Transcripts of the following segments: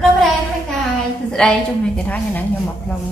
ខ្ញុំរ៉េនមិនកាយសួស្តីជំរាបទៀតហើយថ្ងៃនេះខ្ញុំមកផ្លុំ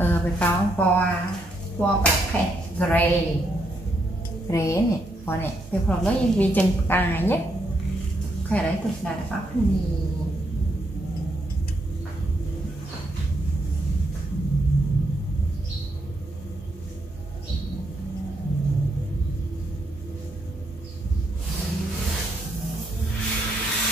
អឺបេតងពណ៌ពណ៌ប្រផេះ gray gray នេះពណ៌នេះវាផ្លុំនោះយើងវាចេញផ្កាយណាខែនេះទស្សនារបស់គ្នា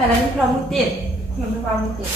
phải là những đồng tiền. Mình vào một tiền.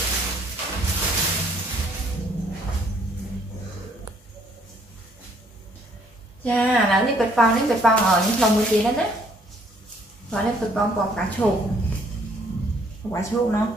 Chà, là những bịch vòng, những bịch vòng ở những vòng một tiền đấy đấy Gọi là bịch vòng của cá chuột Của cá nó.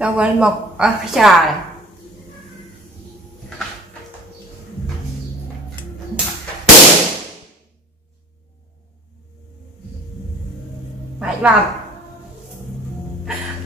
Đâu có một à, trời. Bảy vào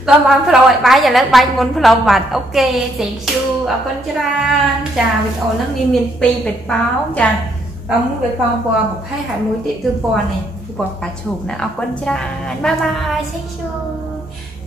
Tôi bán flow ấy. Bay giờ lấy bay muốn flow vật ok thank you. Ở con ra chào việc ổn nó miên miên pi về báo. Chà muốn về phò phò một hai hai mũi tiết tư phò này. Phò bà chủ nè. Ở con ra bye bye. Thank you.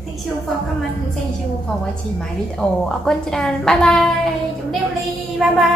Thank you for comment Thank you for watching my video អរគុណច្រើនបាយបាយជម្រាបលាបាយបា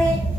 យ